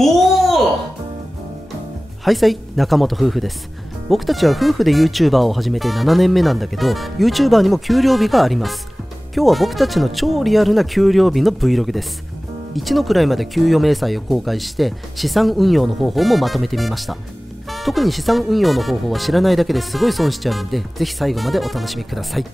おおはいさい中本夫婦です。僕たちは夫婦で YouTuber を始めて7年目なんだけど YouTuber にも給料日があります。今日は僕たちの超リアルな給料日の Vlog です。1の位まで給与明細を公開して資産運用の方法もまとめてみました。特に資産運用の方法は知らないだけですごい損しちゃうんでぜひ最後までお楽しみください。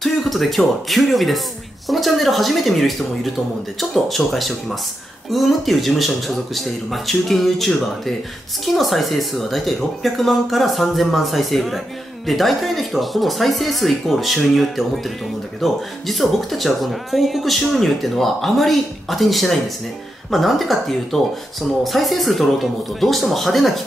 ということで今日は給料日ですこのチャンネル初めて見る人もいると思うんでちょっと紹介しておきます。ウームっていう事務所に所属している、まあ、中堅 YouTuber で月の再生数はだいたい600万から3000万再生ぐらい。で大体の人はこの再生数イコール収入って思ってると思うんだけど実は僕たちはこの広告収入っていうのはあまり当てにしてないんですね。まあ、なんでかっていうとその再生数取ろうと思うとどうしても派手な企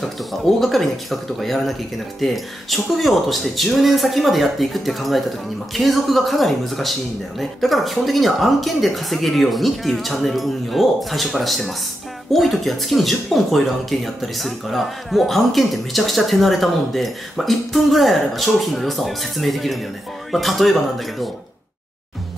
画とか大掛かりな企画とかやらなきゃいけなくて職業として10年先までやっていくって考えた時に、まあ、継続がかなり難しいんだよね。だから基本的には案件で稼げるようにっていうチャンネル運用を最初からしてます。多い時は月に10本超える案件やったりするからもう案件ってめちゃくちゃ手慣れたもんで、まあ、1分ぐらいあれば商品の良さを説明できるんだよね、まあ、例えばなんだけど。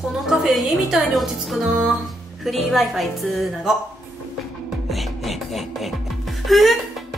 このカフェ家みたいに落ち着くなフリー Wi-Fi つなご。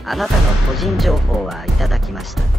あなたの個人情報はいただきました。何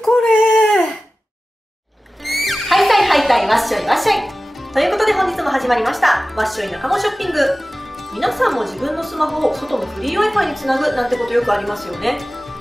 これ。はいたいはいたいわっしょいわっしょい。ということで本日も始まりました。わっしょい仲間ショッピング。皆さんも自分のスマホを外のフリー Wi-Fi につなぐなんてことよくありますよね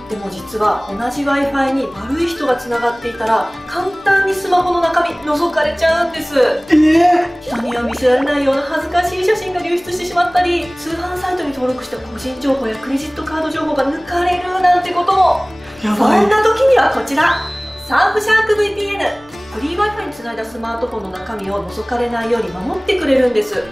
でも実は同じ w i f i に悪い人がつながっていたら簡単にスマホの中身覗かれちゃうんです。えー、人には見せられないような恥ずかしい写真が流出してしまったり通販サイトに登録した個人情報やクレジットカード情報が抜かれるなんてことも。そんな時にはこちら。サーフシャーク VPN フリー Wi-Fi につないだスマートフォンの中身を覗かれないように守ってくれるんです。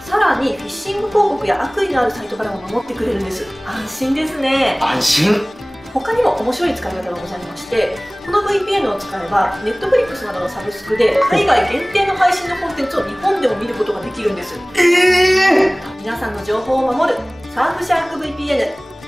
さらにフィッシング広告や悪意のあるサイトからも守ってくれるんです。安心ですね。安心他にも面白い使い方がございましてこの VPN を使えば Netflix などのサブスクで海外限定の配信のコンテンツを日本でも見ることができるんです。えー、皆さんの情報を守るサーフシャーク VPN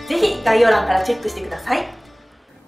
ぜひ概要欄からチェックしてください。っ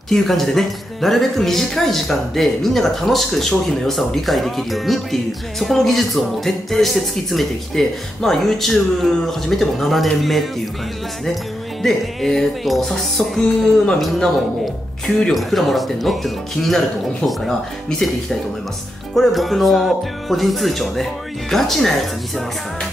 ていう感じでねなるべく短い時間でみんなが楽しく商品の良さを理解できるようにっていうそこの技術をもう徹底して突き詰めてきてまあ YouTube 始めても7年目っていう感じですねで、えーと、早速、まあ、みんなももう給料いくらもらってんの？っていうのが気になると思うから見せていきたいと思います。これ僕の個人通帳ねガチなやつ見せますからね。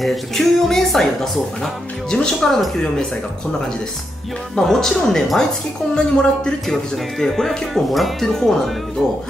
えーと、給与明細を出そうかな。事務所からの給与明細がこんな感じです。まあもちろんね毎月こんなにもらってるっていうわけじゃなくてこれは結構もらってる方なんだけど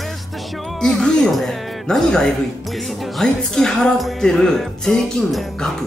えぐいよね。何がえぐいってその毎月払ってる税金の額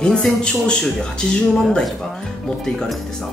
源泉徴収で80万台とか持っていかれててさ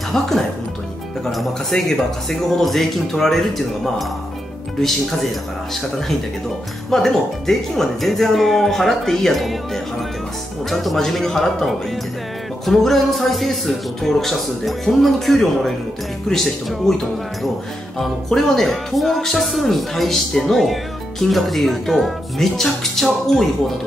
やばくない？本当に。だからまあ稼げば稼ぐほど税金取られるっていうのがまあ累進課税だから仕方ないんだけどまあでも税金はね全然あの払っていいやと思って払ってます。もうちゃんと真面目に払った方がいいんでね、まあ、このぐらいの再生数と登録者数でこんなに給料もらえるのってびっくりした人も多いと思うんだけどあのこれはね登録者数に対しての金額でいうとめちゃくちゃ多い方だと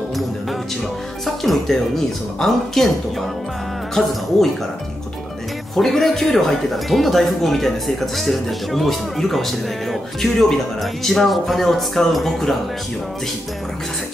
思うんだよねうちは。さっきも言ったようにその案件とかの数が多いからっていうことだね。これぐらい給料入ってたらどんな大富豪みたいな生活してるんだよって思う人もいるかもしれないけど給料日だから一番お金を使う僕らの日をぜひご覧ください。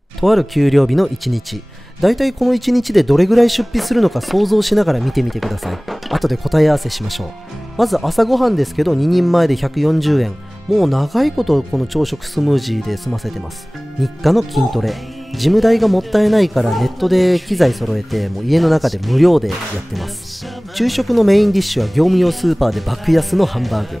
とある給料日の1日。だいたいこの1日でどれぐらい出費するのか想像しながら見てみてください。後で答え合わせしましょう。まず朝ごはんですけど2人前で140円。もう長いことこの朝食スムージーで済ませてます。日課の筋トレ。事務代がもったいないからネットで機材揃えてもう家の中で無料でやってます。昼食のメインディッシュは業務用スーパーで爆安のハンバーグ。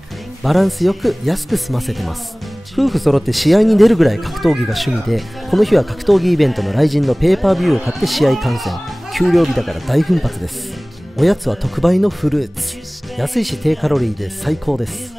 バランスよく安く済ませてます。夫婦揃って試合に出るぐらい格闘技が趣味でこの日は格闘技イベントの雷神のペーパービューを買って試合観戦。給料日だから大奮発です。おやつは特売のフルーツ。安いし低カロリーで最高です。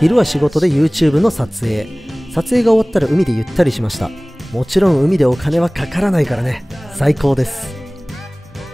昼は仕事で YouTube の撮影。撮影が終わったら海でゆったりしました。もちろん海でお金はかからないからね。最高です。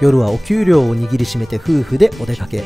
夜はお給料を握りしめて夫婦でお出かけ。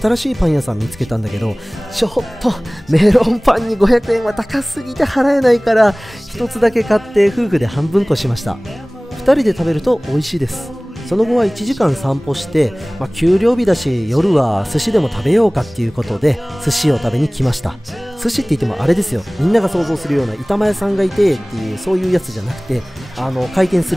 新しいパン屋さん見つけたんだけどちょっとメロンパンに500円は高すぎて払えないから1つだけ買って夫婦で半分こしました。2人で食べると美味しいです。その後は1時間散歩して、まあ、給料日だし夜は寿司でも食べようかっていうことで寿司を食べに来ました。寿司って言ってもあれですよ。みんなが想像するような板前さんがいてっていうそういうやつじゃなくてあの回転す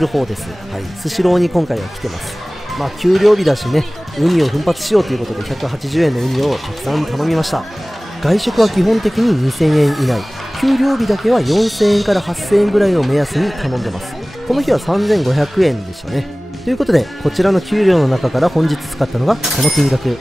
る方です。はい。スシローに今回は来てます。まあ給料日だしねウニを奮発しようということで180円のウニをたくさん頼みました。外食は基本的に2000円以内。給料日だけは4000円から8000円ぐらいを目安に頼んでます。この日は3500円でしたね。ということでこちらの給料の中から本日使ったのがこの金額。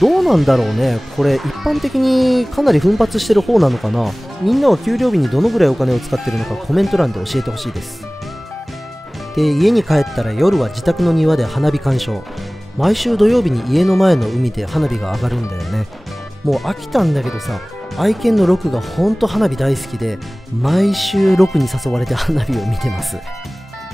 どうなんだろうね。これ一般的にかなり奮発してる方なのかな。みんなは給料日にどのぐらいお金を使ってるのかコメント欄で教えてほしいです。で家に帰ったら夜は自宅の庭で花火鑑賞。毎週土曜日に家の前の海で花火が上がるんだよね。もう飽きたんだけどさ愛犬のロクがほんと花火大好きで毎週ロクに誘われて花火を見てます。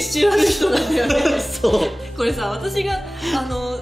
月収ある人なんだよねそう。これさ私があの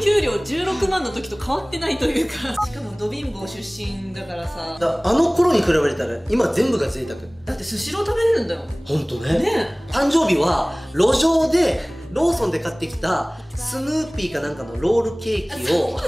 給料16万の時と変わってないというか。しかもド貧乏出身だからさ。だあの頃に比べたら今全部が贅沢。だってスシロー食べれるんだよ。本当ね。ね誕生日は路上でローソンで買ってきたスヌーピーかなんかのロールケーキを。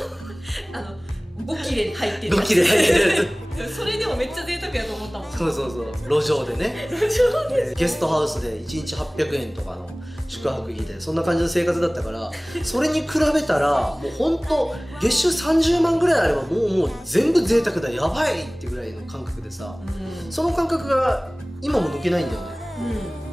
あの5切れに入ってる。5切れ入ってるやそれでもめっちゃ贅沢やと思ったもん。つそうそうそう。路上でね。路上でゲストハウスで1日800円とかの宿泊費でそんな感じの生活だったからそれに比べたらもう本当月収30万ぐらいあればもうもう全部贅沢だ。やばいってぐらいの感覚でさ。うん。その感覚が今も抜けないんだよね。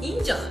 うん。いいんじゃない？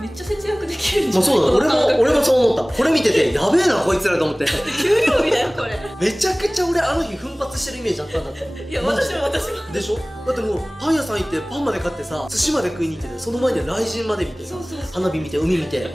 めっちゃ節約できるんじまあゃない？そうだ俺も俺もそう思った。これ見ててやべえなこいつらと思って。給料日だよこれ。めちゃくちゃ俺あの日奮発してるイメージあったんだって。いや私も私も。でしょ？だってもうパン屋さん行ってパンまで買ってさ寿司まで食いに行っててその前に雷神まで見て花火見て海見て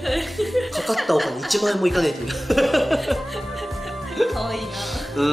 かかったお金1万円もいかねえっていう。可愛いな。う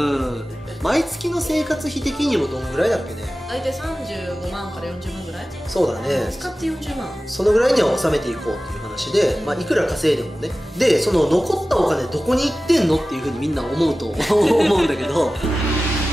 ん。毎月の生活費的にもどんぐらいだっけね？大体35万から40万ぐらい？そうだね。使って40万？そのぐらいには収めていこうっていう話で、まあ、いくら稼いでもね。でその残ったお金どこに行ってんのっていうふうにみんな思うと思う んだけど。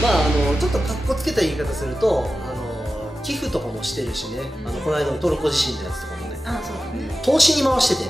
まああのちょっとかっこつけた言い方するとあの寄付とかもしてるしね。あのこの間のトルコ地震のやつとかもね。あそうだね。投資に回してて。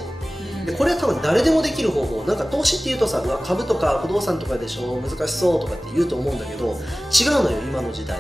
でこれは多分誰でもできる方法。なんか投資っていうとさ株とか不動産とかでしょ？難しそうとかって言うと思うんだけど違うのよ今の時代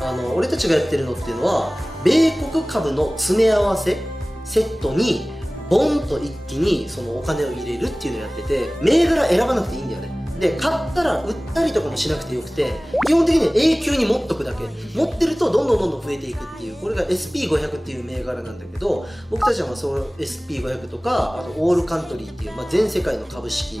あの俺たちがやってるのっていうのは米国株の詰め合わせセットにボンと一気にそのお金を入れるっていうのをやってて銘柄選ばなくていいんだよね。で買ったら売ったりとかもしなくてよくて基本的には永久に持っとくだけ。持ってるとどんどんどんどん増えていくっていうこれが SP500 っていう銘柄なんだけど僕たちはそう SP500 とかあとオールカントリーっていう、まあ、全世界の株式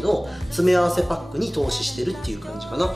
の詰め合わせパックに投資してるっていう感じかな。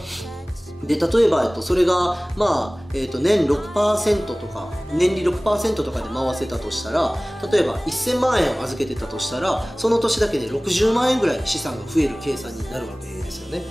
で例えば、えっと、それが、まあえっと、年6%とか年利6%とかで回せたとしたら例えば1000万円預けてたとしたらその年だけで60万円ぐらい資産が増える計算になるわけですよね。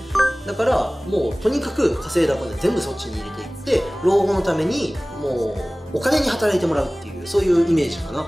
だからもうとにかく稼いだお金全部そっちに入れていって老後のためにもうお金に働いてもらうっていうそういうイメージかな。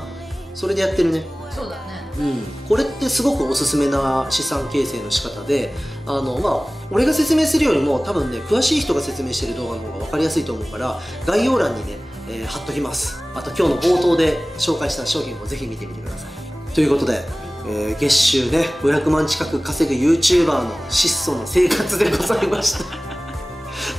それでやってるね。そうだね。うん、これってすごくおすすめな資産形成の仕方であの、まあ、俺が説明するよりも多分ね詳しい人が説明してる動画の方が分かりやすいと思うから概要欄にね、えー貼っときます。あと今日の冒頭で紹介した商品もぜひ見てみてください。ということで、えー月収ね500万近く稼ぐ YouTuber の質素な生活でございました。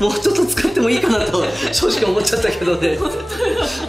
もうちょっと使ってもいいかなと 正直思っちゃったけどね。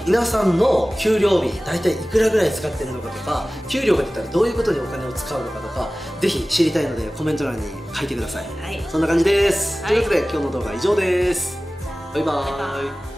皆さんの給料日大体いくらぐらい使ってるのかとか給料が出たらどういうことにお金を使うのかとかぜひ知りたいのでコメント欄に書いてください。はい。そんな感じです、はい。ということで今日の動画は以上です。バイババイバーイ